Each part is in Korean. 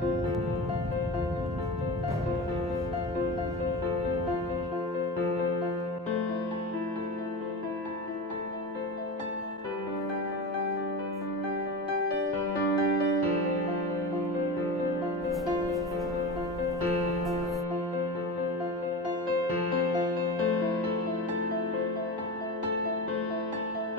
Bye.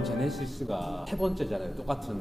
이번 제네시스가 세 번째잖아요. 똑같은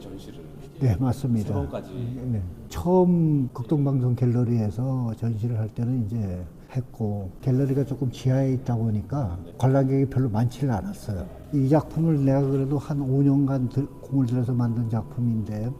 전시를. 네, 맞습니다. 세 번까지. 네. 처음 극동방송 갤러리에서 전시를 할 때는 이제 했고 갤러리가 조금 지하에 있다 보니까 관람객이 별로 많지를 않았어요. 이 작품을 내가 그래도 한 5년간 들- 공을 들여서 만든 작품인데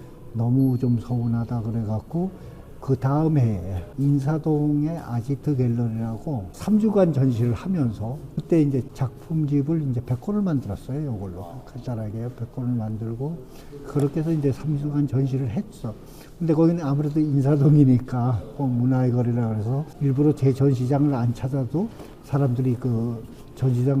너무 좀 서운하다 그래갖고 그 다음 해에 인사동의 아지트 갤러리라고 3주간 전시를 하면서 그때 이제 작품집을 이제 100권을 만들었어요. 이걸로 간단하게 100권을 만들고 그렇게 해서 이제 3주간 전시를 했어. 근데 거기는 아무래도 인사동이니까 꼭 문화의 거리라 그래서 일부러 제 전시장을 안 찾아도 사람들이 그 전시장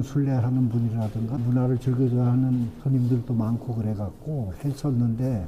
순례하는 분이라든가 문화를 즐겨 좋아하는 손님들도 많고 그래갖고 했었는데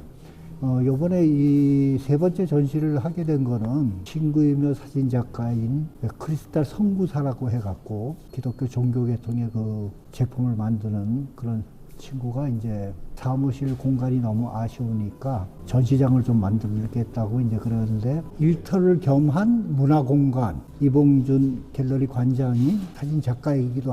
어, 요번에 이 세 번째 전시를 하게 된 거는 친구이며 사진 작가인 크리스탈 성구사라고 해갖고 기독교 종교 계통의 그 제품을 만드는 그런 친구가 이제 사무실 공간이 너무 아쉬우니까 전시장을 좀 만들겠다고 이제 그러는데 일터를 겸한 문화 공간 이봉준 갤러리 관장이 사진 작가이기도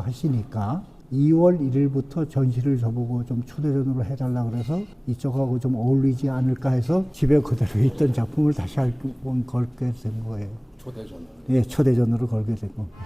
하시니까 2월 1일부터 전시를 저보고 좀 초대전으로 해달라 그래서 이쪽하고 좀 어울리지 않을까 해서 집에 그대로 있던 작품을 다시 한번 걸게 된 거예요. 초대전을. 예, 초대전으로 걸게 된 겁니다.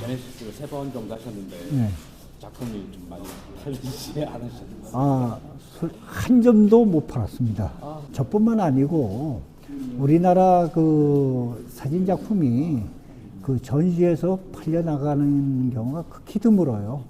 제네시스를 세 번 정도 하셨는데 네. 작품이 좀 많이 팔리지 않으셨나요? 아, 술- 한 점도 못 팔았습니다. 저뿐만 아니고 우리나라 그 사진 작품이 그 전시에서 팔려 나가는 경우가 극히 드물어요.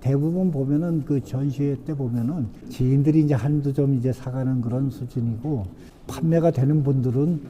대부분 보면은 그 전시회 때 보면은 지인들이 이제 한두 점 이제 사가는 그런 수준이고 판매가 되는 분들은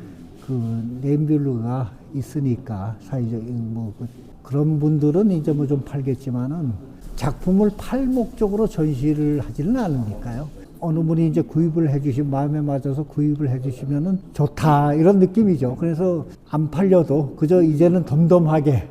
그 네임밸류가 있으니까 사회적인 뭐 그- 그런 분들은 이제 뭐 좀 팔겠지만은 작품을 팔 목적으로 전시를 하지는 않으니까요. 어느 분이 이제 구입을 해주시면 마음에 맞아서 구입을 해주시면은 좋다 이런 느낌이죠. 그래서 안 팔려도 그저 이제는 덤덤하게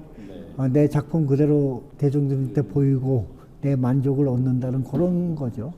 어, 내 작품 그대로 대중들한테 보이고 내 만족을 얻는다는 그런 거죠.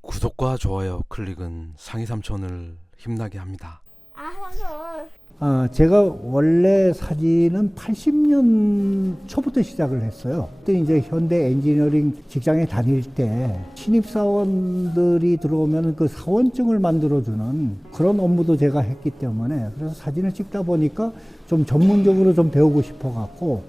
구독과 좋아요 클릭은 상위 삼촌을 힘나게 합니다. 아, 삼촌. 아, 제가 원래 사진은 80년 초부터 시작을 했어요. 그때 이제 현대 엔지니어링 직장에 다닐 때 신입사원들이 들어오면 그 사원증을 만들어주는 그런 업무도 제가 했기 때문에 그래서 사진을 찍다 보니까 좀 전문적으로 좀 배우고 싶어 갖고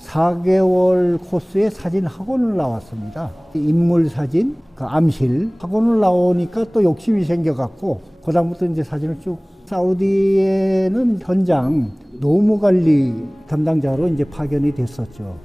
4개월 코스에 사진 학원을 나왔습니다. 인물 사진, 그 암실 학원을 나오니까 또 욕심이 생겨갖고 그다음부터 이제 사진을 쭉 사우디에는 현장 노무 관리 담당자로 이제 파견이 됐었죠.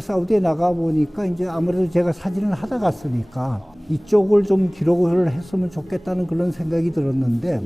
사우디에 나가 보니까 이제 아무래도 제가 사진을 하다 갔으니까 이쪽을 좀 기록을 했으면 좋겠다는 그런 생각이 들었는데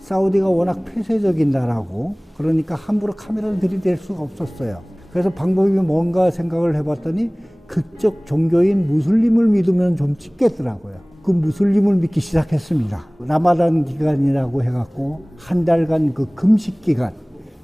사우디가 워낙 폐쇄적인 나라고 그러니까 함부로 카메라를 들이댈 수가 없었어요. 그래서 방법이 뭔가 생각을 해봤더니 그쪽 종교인 무슬림을 믿으면 좀 찍겠더라고요. 그 무슬림을 믿기 시작했습니다. 라마단 기간이라고 해갖고 한 달간 그 금식 기간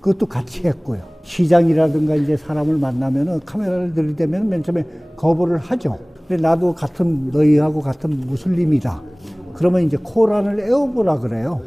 그것도 같이 했고요. 시장이라든가 이제 사람을 만나면은 카메라를 들이대면 맨 처음에 거부를 하죠. 근데 나도 같은 너희하고 같은 무슬림이다. 그러면 이제 코란을 애워보라 그래요.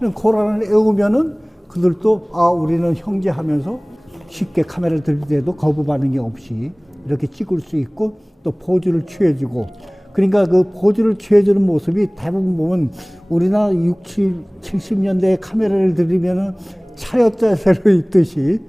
그럼 코란을 애우면은 그들도 아 우리는 형제하면서 쉽게 카메라를 들이대도 거부 반응이 없이 이렇게 찍을 수 있고 또 포즈를 취해주고 그러니까 그 포즈를 취해주는 모습이 대부분 보면 우리나라 60, 70년대에 카메라를 들이면은 차렷 자세로 있듯이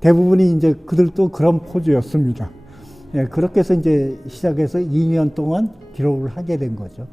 대부분이 이제 그들도 그런 포즈였습니다. 예, 그렇게 해서 이제 시작해서 2년 동안 기록을 하게 된 거죠.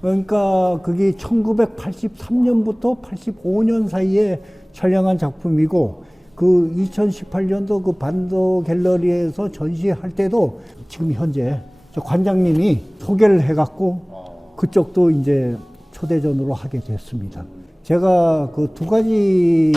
그러니까 그게 1983년부터 85년 사이에 촬영한 작품이고 그 2018년도 그 반도 갤러리에서 전시할 때도 지금 현재 저 관장님이 소개를 해갖고 그쪽도 이제 초대전으로 하게 됐습니다. 제가 그 두 가지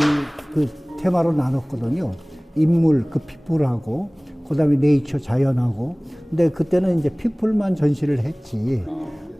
그 테마로 나눴거든요. 인물, 그 피플하고, 그 다음에 네이처 자연하고. 근데 그때는 이제 피플만 전시를 했지,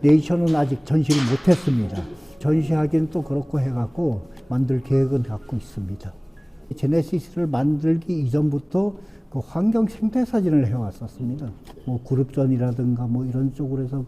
네이처는 아직 전시를 못했습니다. 전시하기는 또 그렇고 해갖고 만들 계획은 갖고 있습니다. 제네시스를 만들기 이전부터 그 환경 생태 사진을 해왔었습니다. 뭐 그룹전이라든가 뭐 이런 쪽으로 해서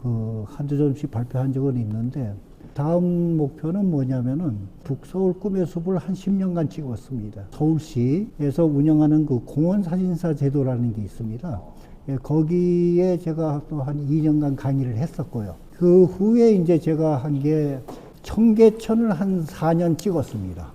그 한두 점씩 발표한 적은 있는데 다음 목표는 뭐냐면은 북서울 꿈의 숲을 한 10년간 찍었습니다. 서울시에서 운영하는 그 공원 사진사 제도라는 게 있습니다. 예, 거기에 제가 또 한 2년간 강의를 했었고요. 그 후에 이제 제가 한 게 청계천을 한 4년 찍었습니다.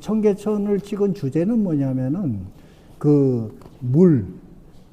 청계천을 찍은 주제는 뭐냐면은 그 물,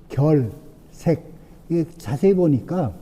결, 색. 자세히 보니까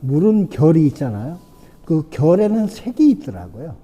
물은 결이 있잖아요. 그 결에는 색이 있더라고요.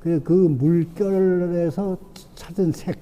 그, 그 물결에서 찾은 색.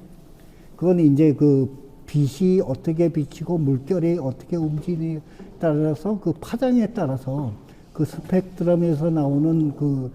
그건 이제 그 빛이 어떻게 비치고 물결이 어떻게 움직이냐에 따라서 그 파장에 따라서 그 스펙트럼에서 나오는 그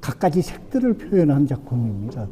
갖가지 색들을 표현한 작품입니다.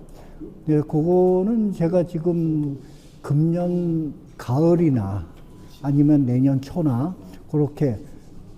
네, 그거는 제가 지금 금년 가을이나 아니면 내년 초나 그렇게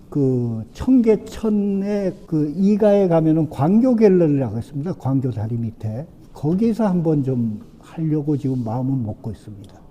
그 청계천의 그 이가에 가면은 광교 갤러리라고 있습니다. 광교 다리 밑에 거기서 한번 좀 하려고 지금 마음은 먹고 있습니다.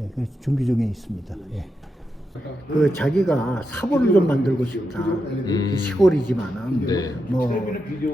예, 그래서 준비 중에 있습니다. 예. 그 자기가 사보를 좀 만들고 싶다. 시골이지만은 네. 뭐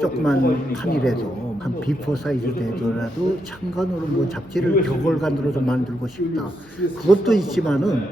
조그만 판이라도 한 비포 사이즈 되더라도 창간으로 뭐 잡지를 격월간으로 좀 만들고 싶다. 그것도 있지만은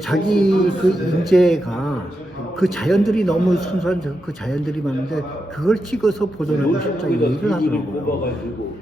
자기 그 인재가 그 자연들이 너무 순수한 저- 그 자연들이 많은데 그걸 찍어서 보존하고 싶다 이 얘기를 하더라고요.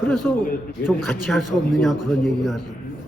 그래서 좀 같이 할 수 없느냐 그런 얘기가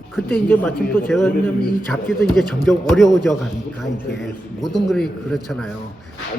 그때 이제 마침 또 제가 이 잡지도 이제 점점 어려워져 가니까 이게 모든 글이 그렇잖아요.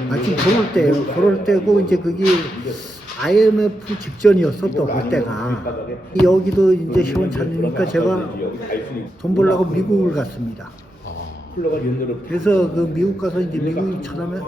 마침 그럴 때예요. 그럴 때고 이제 그게 IMF 직전이었어 또 그때가 여기도 이제 시원찮으니까 제가 돈 벌려고 미국을 갔습니다. 그래서 그 미국 가서 이제 미국이 처남에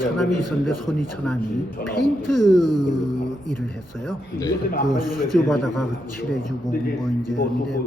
처남이 있었는데 손이 처남이 페인트 일을 했어요. 그 수주 받아가 칠해주고 뭐 이제 근데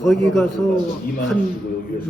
거기 가서 한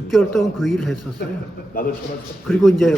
6개월 동안 그 일을 했었어요. 그리고 이제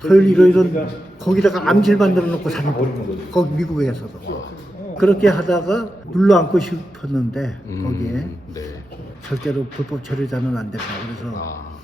토요일 일요일은 거기다가 암질 만들어 놓고 사진 보고 거기 미국에서도. 그렇게 하다가 눌러 앉고 싶었는데 거기에. 네. 절대로 불법 처리자는 안 된다 그래서 아.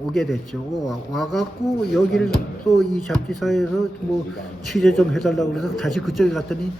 오게 됐죠. 와, 와갖고 여기를 또 이 잡지사에서 뭐 취재 좀 해달라고 그래서 다시 그쪽에 갔더니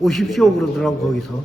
오십시오 그러더라고 거기서.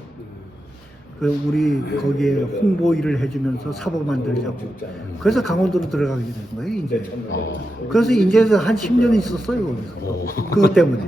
그 우리 거기에 홍보 일을 해주면서 사보 만들자고. 그래서 강원도로 들어가게 된 거예요 이제. 그래서 인제에서 한 10년 있었어요 거기서. 그것 때문에.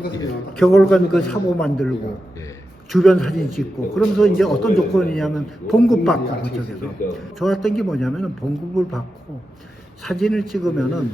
겨울간 그 사보 만들고. 예. 주변 사진 찍고 그러면서 이제 어떤 조건이냐면 봉급 받고 그쪽에서. 좋았던 게 뭐냐면은 봉급을 받고 사진을 찍으면은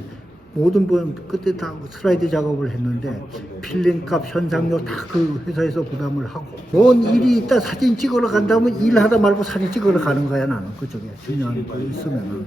모든 분 그때 다 슬라이드 작업을 했는데 필름값 현상료 다 그 회사에서 부담을 하고. 뭔 일이 있다 사진 찍으러 간다면 일하다 말고 사진 찍으러 가는 거야 나는. 그쪽에 중요한 거 있으면은.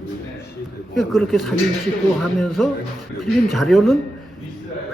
그러니까 그렇게 사진 찍고 하면서 필름 자료는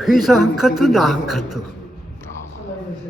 회사 한 카트 나 한 카트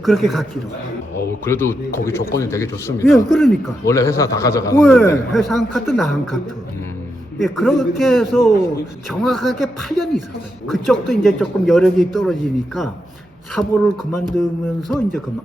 그렇게 갖기로 어, 그래도 거기 조건이 되게 좋습니다. 예, 그러니까. 원래 회사 다 가져가는 왜 건데. 회사 한 카트 나 한 카트. 음. 예, 그렇게 해서 정확하게 8년이 있었어요. 그쪽도 이제 조금 여력이 떨어지니까 사보를 그만두면서 이제 그만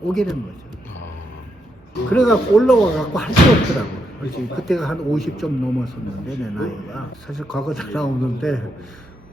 오게 된 거죠. 아. 그래갖고 올라와 갖고 할 수 없더라고. 그렇지. 그때가 한 50 좀 넘었었는데 내 나이가 사실 과거 다 나오는데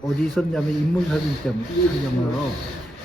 어디 있었냐면 인물사진 때문에 촬영하러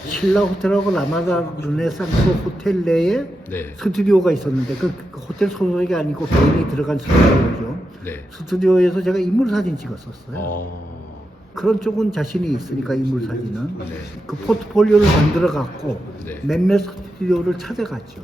신라 호텔하고 라마다 르네상스 호텔 내에 네. 스튜디오가 있었는데 그, 그 호텔 소속이 아니고 개인이 들어간 스튜디오죠. 네. 스튜디오에서 제가 인물 사진 찍었었어요. 어. 그런 쪽은 자신이 있으니까 인물 사진은 네. 그 포트폴리오를 만들어 갖고 네. 몇몇 스튜디오를 찾아갔죠.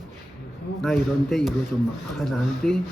나 이런데 이거 좀 하라는데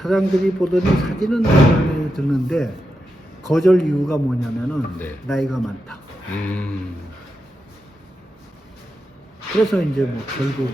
사장들이 보더니 사진은 마음에 드는데 거절 이유가 뭐냐면은 네. 나이가 많다. 음. 그래서 이제 뭐 결국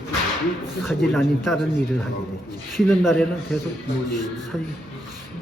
사진 아닌 다른 일을 하게 됐지. 쉬는 날에는 계속 뭐 사진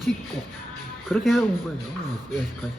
찍고 그렇게 해온 거예요. 여기까지.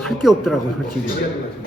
할 게 없더라고 솔직히.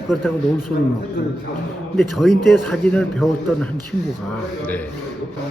그렇다고 놀 수는 없고. 근데 저희 때 사진을 배웠던 한 친구가 네.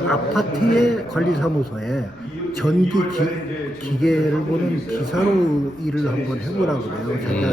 아파트의 관리사무소에 전기 기, 계를 보는 기사로 일을 한번 해보라고 그래요. 자기가.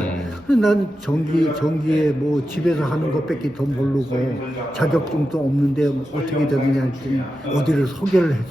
음. 난 전기, 전기에 뭐 집에서 하는 것밖에 더 모르고 자격증도 없는데 뭐 어떻게 되느냐 했더니 어디를 소개를 했어요.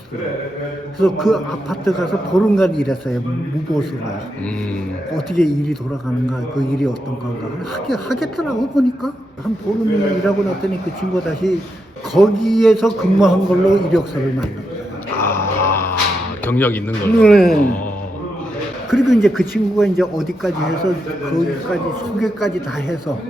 그래서 그 아파트 가서 보름간 일했어요. 무보수로. 음. 어떻게 일이 돌아가는가, 그 일이 어떤 건가. 하게, 하겠더라고, 보니까. 한 보름 일하고 났더니 그 친구가 다시 거기에서 근무한 걸로 이력서를 만들었어요. 아, 경력 있는 걸로. 네. 어. 그리고 이제 그 친구가 이제 어디까지 해서 거기까지 소개까지 다 해서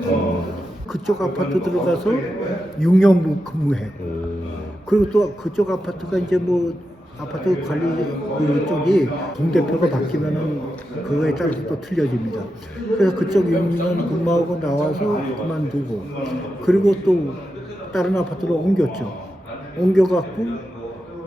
그쪽 아파트 들어가서 6년 근무해. 그리고 또 그쪽 아파트가 이제 뭐 아파트 관리 그 쪽이 동대표가 바뀌면은 그거에 따라서 또 틀려집니다. 그래서 그쪽 6년 근무하고 나와서 그만두고 그리고 또 다른 아파트로 옮겼죠. 옮겨갖고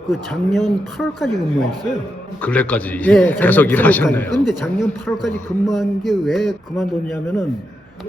그 작년 8월까지 근무했어요. 근래까지 예, 계속 작년 8월까지. 일하셨네요. 근데 작년 8월까지 근무한 게 왜 그만뒀냐면은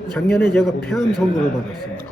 작년에 제가 폐암 선고를 받았습니다.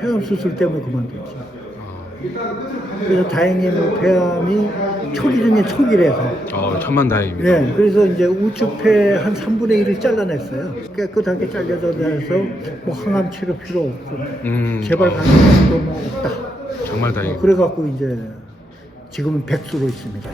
폐암 수술 때문에 그만뒀지. 그래서 다행히 뭐 폐암이 초기 중에 초기라서. 어, 천만 다행입니다. 네, 그래서 이제 우측폐 한 3분의 1을 잘라냈어요. 깨끗하게 잘려서 뭐 항암 치료 필요 없고 음. 재발 어, 가능성도 뭐 없다. 정말 다행. 그래갖고 이제 지금은 백수로 있습니다.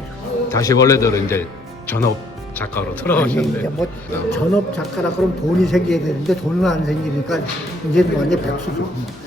다시 원래대로 이제 전업 작가로 돌아오셨는데. 뭐 전업 작가라 그럼 돈이 생겨야 되는데 돈은 안 생기니까 이제 완전 백수죠.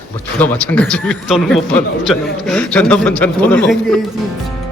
뭐 저도 마찬가지 돈을 못 번. 전 전업은 전 돈을 돈이 못. 생겨야지